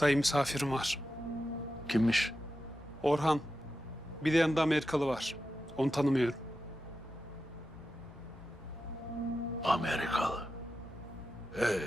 Dayı misafirim var. Kimmiş? Orhan. Bir de yanında Amerikalı var. Onu tanımıyorum. Amerikalı. Ee,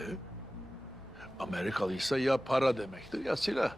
Amerikalıysa ya para demektir ya silah.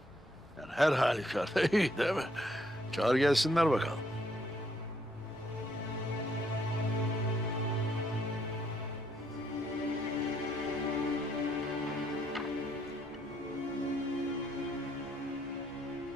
Yani her halükarda iyi değil mi? Çağır gelsinler bakalım.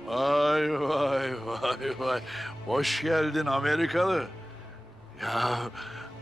Vay vay vay vay. Hoş geldin Amerikalı. Ya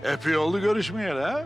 epey oldu görüşmeyeli ha?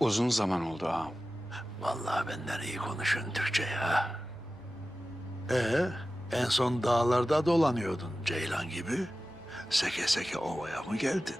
Uzun zaman oldu ağam. Vallahi benden iyi konuşun Türkçe ya. Ee, en son dağlarda dolanıyordun Ceylan gibi. Seke seke ovaya mı geldin?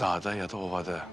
Dağda ya da ovada.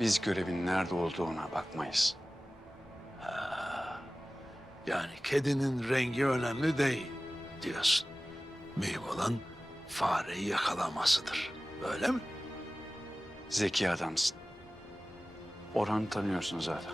Biz görevin nerede olduğuna bakmayız. Yani kedinin rengi önemli değil diyorsun. Mühim olan fareyi yakalamasıdır. Öyle mi? Zeki adamsın. Orhan'ı tanıyorsun zaten.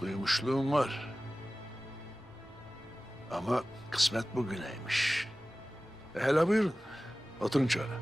Duymuşluğum var. Ama kısmet bugüneymiş. E, hele buyurun. Oturun şöyle.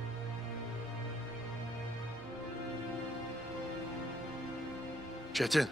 Çetin,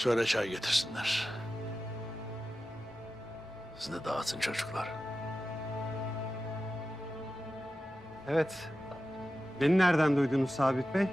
söyle çay getirsinler. Siz de dağıtın çocuklar. Evet. Beni nereden duydunuz Sabit Bey?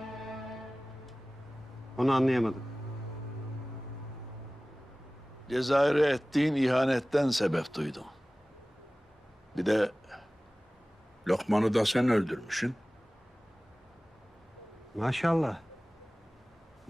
Onu anlayamadım. Cezayir'e ettiğin ihanetten sebep duydum. Bir de Lokman'ı da sen öldürmüşsün. Maşallah.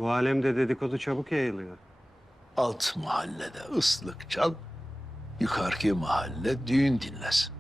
Bu alemde dedikodu çabuk yayılıyor. Alt mahallede ıslık çal, yukarıki mahalle düğün dinlesin.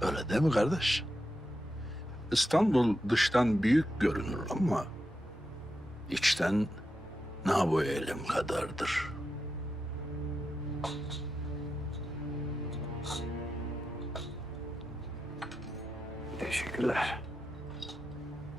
Öyle değil mi kardeş? İstanbul dıştan büyük görünür ama içten ne bu elim kadardır. Teşekkürler.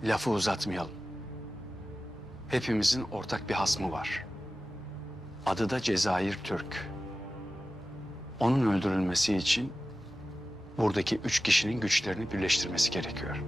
Lafı uzatmayalım. Hepimizin ortak bir hasmı var. Adı da Cezayir Türk. Onun öldürülmesi için buradaki üç kişinin güçlerini birleştirmesi gerekiyor.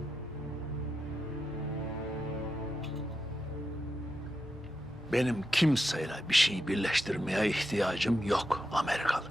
Benim kimseyle bir şey birleştirmeye ihtiyacım yok Amerikalı.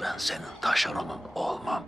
Ben senin taşeronun olmam.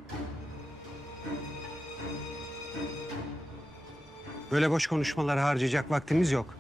Böyle boş konuşmaları harcayacak vaktimiz yok.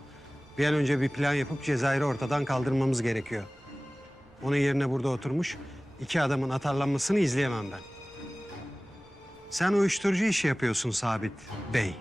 Bir an önce bir plan yapıp Cezayir'i ortadan kaldırmamız gerekiyor. Onun yerine burada oturmuş iki adamın atarlanmasını izleyemem ben. Sen uyuşturucu işi yapıyorsun Sabit Bey.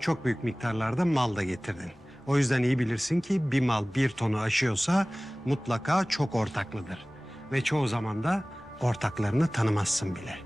Çok büyük miktarlarda mal da getirdin. O yüzden iyi bilirsin ki bir mal bir tonu aşıyorsa mutlaka çok ortaklıdır. Ve çoğu zaman da ortaklarını tanımazsın bile.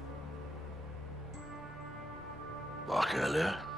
Bak hele.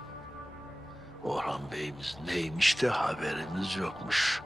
Orhan Bey'imiz neymiş de haberimiz yokmuş.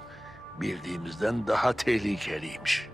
Bildiğimizden daha tehlikeliymiş.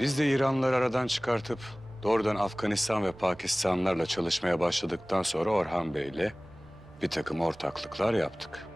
Biz de İranlıları aradan çıkartıp doğrudan Afganistan ve Pakistanlarla çalışmaya başladıktan sonra Orhan Bey'le bir takım ortaklıklar yaptık.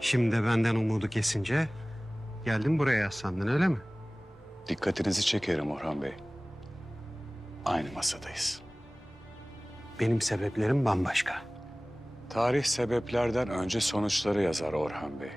Şimdi de benden umudu kesince geldin buraya yaslandın öyle mi? Dikkatinizi çekerim Orhan Bey. Aynı masadayız. Benim sebeplerim bambaşka. Tarih sebeplerden önce sonuçları yazar Orhan Bey.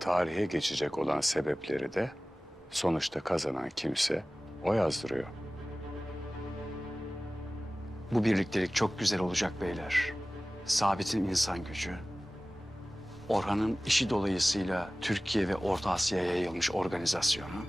Tarihe geçecek olan sebepleri de sonuçta kazanan kimse o yazdırıyor. Bu birliktelik çok güzel olacak beyler. Sabit'in insan gücü, Orhan'ın işi dolayısıyla Türkiye ve Orta Asya'ya yayılmış organizasyonu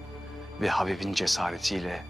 ve Habib'in cesaretiyle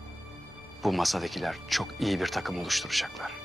bu masadakiler çok iyi bir takım oluşturacaklar.